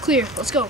Clear. Let's go.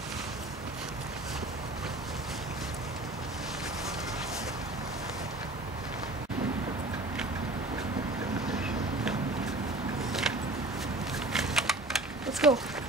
Let's go.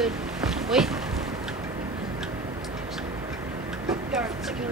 Good. Wait. Darn, it's like a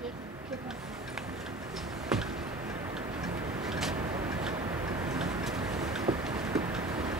Good. Keep on.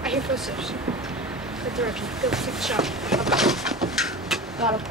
I hear footsteps. Good direction. Go, take the shot. Got him.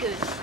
Good.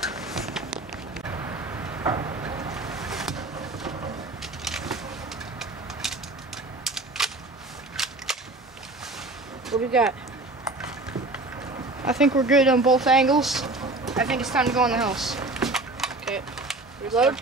What do we got? I think we're good on both angles. I think it's time to go in the house. Okay. Reload.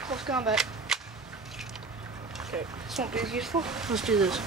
Close combat. Okay. This won't be as useful. Let's do this.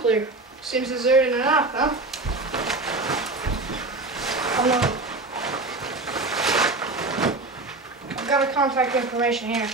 Clear. Seems deserted enough, huh? Hello. I've got our contact information here.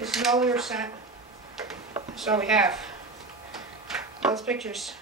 This is all we were sent. That's all we have. Those pictures.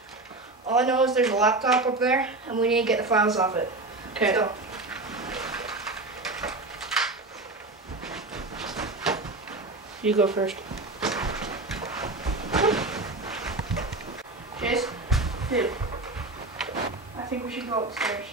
All I know is there's a laptop up there, and we need to get the files off it. Okay. So, You go first. Chase? Dude. I think we should go upstairs.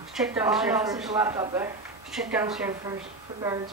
Let's check All I know downstairs is first. there's a laptop there. Let's check downstairs first for guards.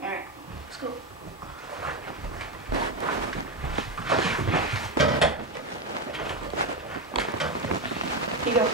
Alright, let's go. You go.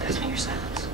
That's me your silence.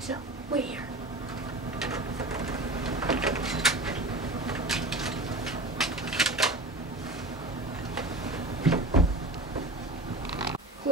So, wait here.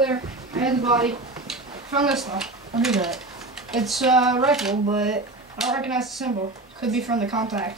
Clear. I had the body. Found this one. What is that? It's a rifle, but I don't recognize the symbol. Could be from the contact.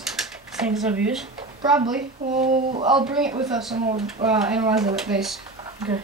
Things of use? Probably. Well, I'll bring it with us and we'll uh, analyze it at base. Okay.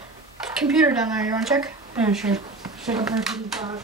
Computer down there. You want to check? Yeah, sure. Check up hidden files.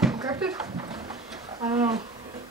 Encrypted? I don't know.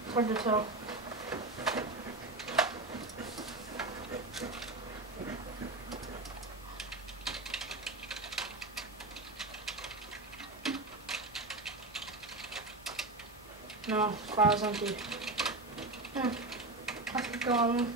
It's hard to tell. No, file's empty. Let's keep going.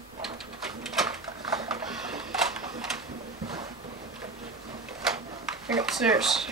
Here, upstairs.